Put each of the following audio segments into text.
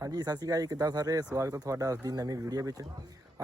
ਹਾਂਜੀ, ਸਤਿ ਸ਼੍ਰੀ ਅਕਾਲ ਜੀ। ਕਿੱਦਾਂ ਸਾਰੇ? ਸਵਾਗਤ ਹੈ ਤੁਹਾਡਾ ਅੱਜ ਦੀ ਨਵੀਂ ਵੀਡੀਓ ਵਿੱਚ।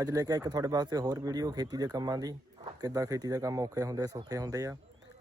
ਅੱਜ ਲੈ ਕੇ ਇੱਕ ਤੁਹਾਡੇ ਵਾਸਤੇ ਹੋਰ ਵੀਡੀਓ, ਖੇਤੀ ਦੇ ਕੰਮਾਂ ਦੀ। ਕਿੱਦਾਂ ਖੇਤੀ ਦੇ ਕੰਮ ਔਖੇ ਹੁੰਦੇ, ਸੌਖੇ ਹੁੰਦੇ ਆ।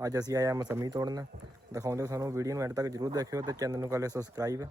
ਅੱਜ ਅਸੀਂ ਆਏ ਆ ਮਸੰਮੀ ਤੋੜਨ। ਦਿਖਾਉਂਦੇ ਤੁਹਾਨੂੰ ਵੀਡੀਓ ਨੂੰ ਐਂਡ ਤੱਕ ਜਰੂਰ ਦੇਖਿਓ ਤੇ ਚੈਨਲ ਨੂੰ ਕਰ ਲਿਓ ਸਬਸਕ੍ਰਾਈਬ।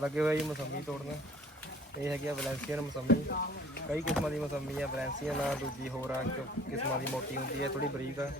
ਲੱਗੇ ਹੋਏ ਜੀ ਮਸੰਮੀ ਤੋੜਨ। ਇਹ ਹੈਗੀ ਆ ਵੈਲੈਂਸੀਅਨ ਮਸੰਮੀ। ਕਈ ਕਿਸਮਾਂ ਦੀ ਮਸੰਮੀ ਆ ਵੈਲੈਂਸੀਅਨ ਆ ਦੂਜੀ ਹੋਰ ਆ ਇੱਕ ਕਿਸਮਾਂ ਦੀ ਮੋਟੀ ਹੁੰਦੀ ਹੈ ਥੋੜੀ ਬਰੀਕ ਆ।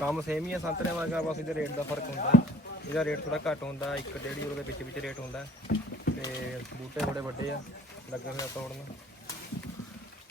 ਕੰਮ ਸੇਮ ਹੀ ਆ ਸੰਤਰਿਆਂ ਵਰਗਾ ਬਸ ਇਹਦੇ ਰੇਟ ਦਾ ਫ਼ਰਕ ਹੁੰਦਾ। ਇਹਦਾ ਰੇਟ ਥੋੜਾ ਘੱਟ ਹੁੰਦਾ 1 1.5 ਯੂਰੋ ਦੇ ਵਿੱਚ ਵਿੱਚ ਰੇਟ ਹੁੰਦਾ। ਤੇ ਬੂਟੇ ਬੜੇ ਵੱਡੇ ਆ ਲੱਗੇ ਹੋਏ ਆ ਤੋੜਨ।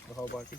ਦਿਖਾਓ ਬਾਕੀ।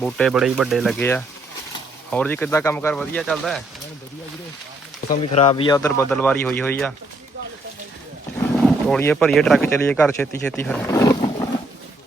ਬੂਟੇ ਬੜੇ ਹੀ ਵੱਡੇ ਲੱਗੇ ਆ। ਹੋਰ ਜੀ ਕਿੱਦਾਂ ਕੰਮ ਕਰ ਵਧੀਆ ਚੱਲਦਾ ਹੈ? ਮੌਸਮ ਵੀ ਖਰਾਬ ਵੀ ਆ ਉਧਰ ਬੱਦਲਵਾਰੀ ਹੋਈ ਹੋਈ ਆ। ਤੋੜੀਏ ਭਰੀਏ ਟਰੱਕ ਚਲੀਏ ਘਰ ਛੇਤੀ ਛੇਤੀ ਫਿਰ।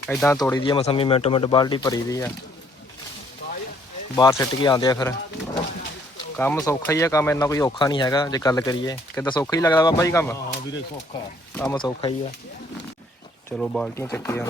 ਐਦਾਂ ਤੋੜੀ ਦੀ ਆ ਮਸੰਮੀ ਮਿੰਟੋ ਮਿੰਟ ਬਾਲਟੀ ਭਰੀ ਦੀ ਆ। ਬਾਹਰ ਸਿੱਟ ਕੇ ਆਉਂਦੇ ਆ ਫਿਰ। ਕੰਮ ਸੌਖਾ ਹੀ ਆ ਕੰਮ ਇੰਨਾ ਕੋਈ ਔਖਾ ਨਹੀਂ ਹੈਗਾ ਜੇ ਗੱਲ ਕਰੀਏ। ਕਿੱਦਾਂ ਸੌਖਾ ਹੀ ਲੱਗਦਾ ਬਾਬਾ ਜੀ ਕੰਮ? ਹਾਂ ਵੀਰੇ ਸੌਖਾ। ਕੰਮ ਸੌਖਾ ਹੀ ਆ। ਚਲੋ ਬਾਲਟੀਆਂ ਚੱਕੀ ਜਾਣ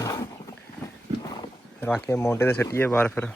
ਰੱਖ ਕੇ ਮੋਢੇ ਤੇ ਸਿੱਟੀਏ ਬਾਹਰ ਫਿਰ।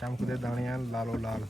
ਚਮਕਦੇ ਦਾਣੇ ਆ ਲਾਲੋ ਲਾਲ।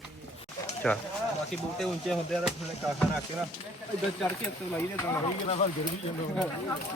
ਬਾਕੀ ਬੂਟੇ ਉੱਚੇ ਹੁੰਦੇ ਆ ਤਾਂ ਥੋੜੇ ਕਾਖਾ ਰੱਖ ਕੇ ਨਾ ਇੱਧਰ ਚੜ ਕੇ ਉੱਤੇ ਲਾਈ ਦੇ ਦਾਣੇ ਸਹੀ ਕਰਾ ਫਿਰ ਗਿਰ ਵੀ ਜਾਂਦਾ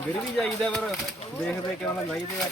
ਗਿਰ ਵੀ ਜਾਈਦਾ ਪਰ ਦੇਖਦੇ ਕਿਉਂ ਨਾ ਲਾਈਦੇ ਆ।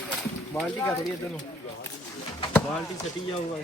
ਬਾਲਟੀ ਕਰ ਲਈ ਇੱਧਰ ਨੂੰ। ਬਾਲਟੀ ਸੱਟੀ ਜਾਊਗਾ।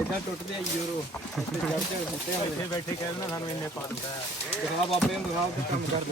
ਇਦਾਂ ਟੁੱਟਦੇ ਆ ਯੂਰੋ ਇੱਥੇ ਚੜ ਕੇ ਸੁੱਤੇ ਹੁੰਦੇ ਇੱਥੇ ਬੈਠੇ ਕਹਿੰਦੇ ਸਾਨੂੰ ਇੰਨੇ ਪਾ ਦਿੰਦਾ। ਦਿਖਾ ਬਾਬੇ ਨੂੰ ਕੰਮ ਕਰ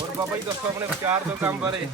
ਹੋਰ ਬਾਬਾ ਜੀ ਦੱਸੋ ਆਪਣੇ ਵਿਚਾਰ ਤੋਂ ਕੰਮ ਬਾਰੇ।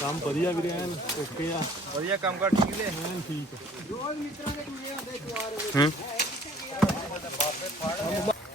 ਕੰਮ ਵਧੀਆ ਵੀਰੇ ਐਨ ਓਕੇ ਆ। ਵਧੀਆ ਕੰਮ ਕਰ ਠੀਕ ਨੇ ਐਨ ਠੀਕ ਹੂੰ?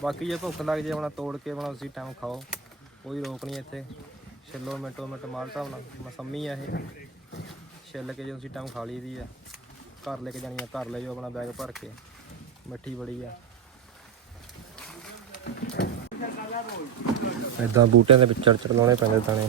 ਬਾਕੀ ਜੇ ਭੁੱਖ ਲੱਗ ਜੇ ਆਪਣਾ ਤੋੜ ਕੇ ਆਪਣਾ ਉਸੇ ਟਾਈਮ ਖਾਓ। ਕੋਈ ਰੋਕ ਨਹੀਂ ਇੱਥੇ। ਛਿੱਲੋ ਮਿੰਟੋ ਮਿੰਟ ਮਾਲ ਢਾਉਣਾ ਮਸੰਮੀ ਆ ਇਹ। ਛਿੱਲ ਕੇ ਜੇ ਉਸੇ ਟਾਈਮ ਖਾ ਲਈਦੀ ਆ। ਘਰ ਲੈ ਕੇ ਜਾਣੀ ਆ ਘਰ ਲੈ ਜਾਓ ਆਪਣਾ ਬੈਗ ਭਰ ਕੇ। ਮਿੱਠੀ ਬੜੀ ਆ। ਇਦਾਂ ਬੂਟਿਆਂ ਦੇ ਵਿੱਚ ਚੜ ਚੜ ਲਾਉਣੇ ਪੈਂਦੇ ਦਾਣੇ।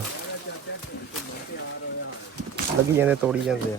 ਲੱਗੀ ਜਾਂਦੇ ਤੋੜੀ ਜਾਂਦੇ ਆ।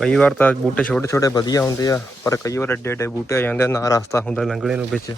ਕਈ ਵਾਰ ਤਾਂ ਬੂਟੇ ਛੋਟੇ ਛੋਟੇ ਵਧੀਆ ਹੁੰਦੇ ਆ ਪਰ ਕਈ ਵਾਰ ਏਡੇ ਏਡੇ ਬੂਟੇ ਆ ਜਾਂਦੇ ਆ ਨਾ ਰਸਤਾ ਹੁੰਦਾ ਲੰਘਣੇ ਨੂੰ ਵਿੱਚ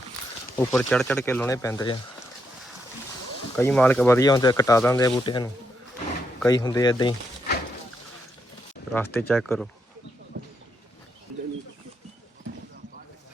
ਉੱਪਰ ਚੜ ਚੜ ਕੇ ਲਾਉਣੇ ਪੈਂਦੇ ਆ। ਕਈ ਮਾਲਕ ਵਧੀਆ ਹੁੰਦੇ ਆ ਕਟਾ ਦਿੰਦੇ ਆ ਬੂਟਿਆਂ ਨੂੰ। ਕਈ ਹੁੰਦੇ ਆ ਇਦਾਂ ਹੀ। ਰਸਤੇ ਚੈੱਕ ਕਰੋ।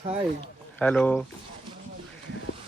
ਹਾਈ ਹੈਲੋ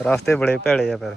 ਰਸਤੇ ਬੜੇ ਭੈੜੇ ਆ ਫਿਰ।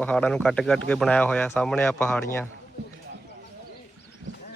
ਪਹਾੜਾਂ ਨੂੰ ਕੱਟ ਕੱਟ ਕੇ ਬਣਾਇਆ ਹੋਇਆ ਸਾਹਮਣੇ ਆ ਪਹਾੜੀਆਂ।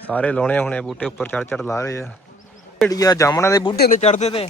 ਸਾਰੇ ਲਾਉਣੇ ਹੋਣੇ, ਬੂਟੇ ਉੱਪਰ ਚੜ ਚੜ ਲਾ ਰਹੇ ਆ। ਜਿਹੜੀ ਜਾਮਣਾ ਦੇ ਬੂਟੇ ਤੇ ਚੜਦੇ ਤੇ,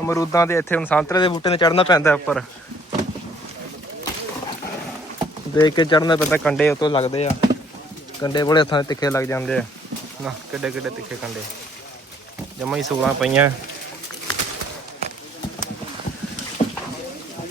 ਅਮਰੂਦਾਂ ਦੇ ਇੱਥੇ ਹੁਣ ਸੰਤਰੇ ਦੇ ਬੂਟੇ ਤੇ ਚੜਨਾ ਪੈਂਦਾ ਉੱਪਰ। ਦੇਖ ਕੇ ਚੜਨਾ ਪੈਂਦਾ, ਕੰਡੇ ਉਤੋਂ ਲੱਗਦੇ ਆ। ਕੰਡੇ ਬੜੇ ਹੱਥਾਂ 'ਤੇ ਤਿੱਖੇ ਲੱਗ ਜਾਂਦੇ ਆ। ਨਾ, ਕਿੱਡੇ ਕਿੱਡੇ ਤਿੱਖੇ ਕੰਡੇ। ਜਮਾ ਹੀ ਸੂਲਾਂ ਪਈਆਂ।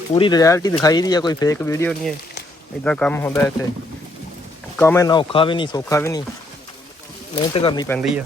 ਪੂਰੀ ਰਿਐਲਿਟੀ ਦਿਖਾਈ ਦੀ ਆ, ਕੋਈ ਫੇਕ ਵੀਡੀਓ ਨਹੀਂ ਹੈ। ਇਦਾਂ ਕੰਮ ਹੁੰਦਾ ਇੱਥੇ। ਕੰਮ ਇੰਨਾ ਔਖਾ ਵੀ ਨਹੀਂ, ਸੌਖਾ ਵੀ ਨਹੀਂ। ਮਿਹਨਤ ਕਰਨੀ ਪੈਂਦੀ ਆ।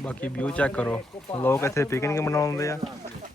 ਬਾਕੀ ਵਿਊ ਚੈੱਕ ਕਰੋ। ਲੋਕ ਇੱਥੇ ਪਿਕਨਿਕ ਮਨਾਉਂਦੇ ਆ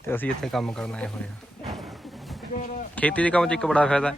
ਤੇ ਅਸੀਂ ਇੱਥੇ ਕੰਮ ਕਰਨ ਆਏ ਹੋਏ ਆ। ਖੇਤੀ ਦੇ ਕੰਮ 'ਚ ਇੱਕ ਬੜਾ ਫਾਇਦਾ।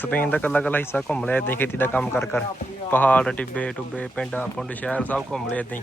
ਸਪੇਨ ਦਾ ਕੱਲਾ ਕੱਲਾ ਹਿੱਸਾ ਘੁੰਮ ਲਿਆ, ਏਦਾਂ ਹੀ ਖੇਤੀ ਦਾ ਕੰਮ ਕਰ ਕਰ। ਪਹਾੜ, ਟਿੱਬੇ, ਟੁੱਬੇ, ਪਿੰਡਾਂ, ਪੁੰਡ, ਸ਼ਹਿਰ ਸਭ ਘੁੰਮ ਲਿਆ ਏਦਾਂ ਹੀ।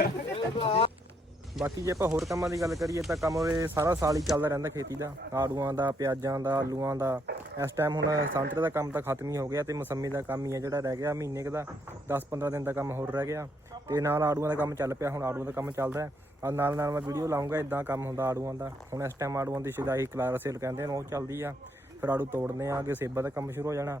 ਬਾਕੀ ਜੇ ਆਪਾਂ ਹੋਰ ਕੰਮਾਂ ਦੀ ਗੱਲ ਕਰੀਏ ਤਾਂ ਕੰਮ ਉਰੇ ਸਾਰਾ ਸਾਲ ਹੀ ਚੱਲਦਾ ਰਹਿੰਦਾ ਖੇਤੀ ਦਾ। ਆੜੂਆਂ ਦਾ, ਪਿਆਜ਼ਾਂ ਦਾ, ਆਲੂਆਂ ਦਾ। ਇਸ ਟਾਈਮ ਹੁਣ ਸੰਤਰੇ ਦਾ ਕੰਮ ਤਾਂ ਖਤਮ ਹੀ ਹੋ ਗਿਆ ਤੇ ਮਸੰਮੀ ਦਾ ਕੰਮ ਹੀ ਹੈ ਜਿਹੜਾ ਰਹਿ ਗਿਆ, ਮਹੀਨੇ ਦਾ 10-15 ਦਿਨ ਦਾ ਕੰਮ ਹੋਰ ਰਹਿ ਗਿਆ। ਤੇ ਨਾਲ ਆੜੂਆਂ ਦਾ ਕੰਮ ਚੱਲ ਪਿਆ, ਹੁਣ ਆੜੂਆਂ ਦਾ ਕੰਮ ਚੱਲਦਾ ਆ ਨਾਲ ਨਾਲ ਮੈਂ ਵੀਡੀਓ ਲਾਉਂਗਾ ਇਦਾਂ ਕੰਮ ਹੁੰਦਾ ਆੜੂਆਂ ਦਾ। ਹੁਣ ਇਸ ਟਾਈਮ ਆੜੂਆਂ ਦੀ ਸ਼ਿਦਾਈ ਕਲਾਰਾ ਸੇਲ ਕਹਿੰਦੇ ਨੇ, ਉਹ ਚੱਲਦੀ ਆ। ਫਿਰ ਆੜੂ ਤੋੜਨੇ ਆ, ਅੱਗੇ ਸੇਬਾਂ ਦਾ ਕੰਮ ਸ਼ੁਰੂ ਹੋ ਜਾਣਾ।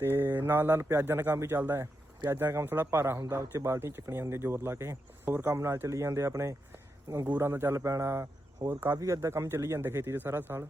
ਤੇ ਨਾਲ ਨਾਲ ਪਿਆਜ਼ਾਂ ਦਾ ਕੰਮ ਵੀ ਚੱਲਦਾ ਹੈ। ਪਿਆਜ਼ਾਂ ਦਾ ਕੰਮ ਥੋੜਾ ਭਾਰਾ ਹੁੰਦਾ ਉੱਚ ਬਾਲਟੀ ਚੱਕਣੀ ਹੁੰਦੀਆਂ ਜ਼ੋਰ ਲਾ ਕੇ। ਹੋਰ ਕੰਮ ਨਾਲ ਚੱਲੀ ਜਾਂਦੇ ਆਪਣੇ, ਅੰਗੂਰਾਂ ਦਾ ਚੱਲ ਪੈਣਾ, ਹੋਰ ਕਾਫੀ ਏਦਾਂ ਕੰਮ ਚੱਲੀ ਜਾਂਦਾ ਖੇਤੀ ਦੇ ਸਾਰਾ ਸਾਲ।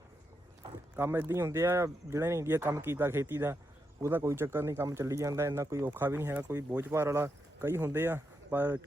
ਕੰਮ ਇਦਾਂ ਹੀ ਹੁੰਦੇ ਆ, ਜਿਹੜਾ ਨੇ ਇੰਡੀਆ ਕੰਮ ਕੀਤਾ ਖੇਤੀ ਦਾ, ਉਹਦਾ ਕੋਈ ਚੱਕਰ ਨਹੀਂ, ਕੰਮ ਚੱਲੀ ਜਾਂਦਾ, ਇੰਨਾ ਕੋਈ ਔਖਾ ਵੀ ਨਹੀਂ ਹੈਗਾ, ਕੋਈ ਬੋਝ ਭਾਰ ਵਾਲਾ ਕਈ ਹੁੰਦੇ ਆ, ਪਰ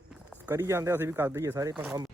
ਕਰੀ ਜਾਂਦੇ ਅਸੀਂ ਵੀ ਕਰਦੇ ਹੀ ਆ ਸਾਰੇ ਪਰ ਕੰਮ।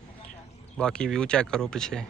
ਬਾਕੀ ਵਿਊ ਚੈੱਕ ਕਰੋ ਪਿੱਛੇ,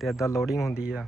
ਤੇ ਏਦਾਂ ਲੋਡਿੰਗ ਹੁੰਦੀ ਆ।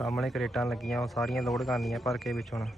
ਸਾਹਮਣੇ ਕਰੇਟਾਂ ਲੱਗੀਆਂ, ਉਹ ਸਾਰੀਆਂ ਲੋਡ ਕਰਨੀਆਂ ਭਰ ਕੇ ਵਿੱਚੋਂ ਹੁਣ।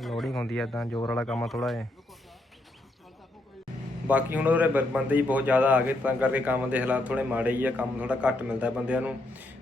ਲੋਡਿੰਗ ਹੁੰਦੀ ਆ ਏਦਾਂ, ਜ਼ੋਰ ਵਾਲਾ ਕੰਮ ਥੋੜਾ ਜਿਹਾ। ਬਾਕੀ ਹੁਣ ਉਹਦੇ ਬ- ਬੰਦੇ ਹੀ ਬਹੁਤ ਜ਼ਿਆਦਾ ਆ ਗਏ, ਤਾਂ ਕਰਕੇ ਕੰਮ ਦੇ ਹਾਲਾਤ ਥੋੜੇ ਮਾੜੇ ਹੀ ਆ, ਕੰਮ ਥੋੜਾ ਘੱਟ ਮਿਲਦਾ ਬੰਦਿਆਂ ਨੂੰ।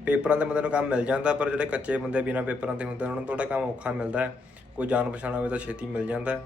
ਪੇਪਰਾਂ ਦੇ ਬੰਦੇ ਨੂੰ ਕੰਮ ਮਿਲ ਜਾਂਦਾ, ਪਰ ਜਿਹੜੇ ਕੱਚੇ ਬੰਦੇ ਬਿਨਾਂ ਪੇਪਰਾਂ ਤੇ ਹੁੰਦੇ ਉਹਨਾਂ ਨੂੰ ਥੋੜਾ ਕੰਮ ਔਖਾ ਮਿਲਦਾ ਕੋਈ ਜਾਣ ਪਛਾਣ ਹੋਵੇ ਤਾਂ ਛੇਤੀ ਮਿਲ ਜਾਂਦਾ ਹੈ।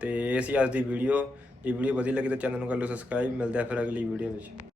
ਤੇ ਇਹ ਸੀ ਅੱਜ ਦੀ ਵੀਡੀਓ ਜੇ ਵੀਡੀਓ ਵਧੀਆ ਲੱਗੀ ਤਾਂ ਚੈਨਲ ਨੂੰ ਕਰ ਲਓ ਸਬਸਕ੍ਰਾਈਬ ਮਿਲਦਾ ਫਿਰ ਅਗਲੀ ਵੀਡੀਓ ਵਿੱਚ।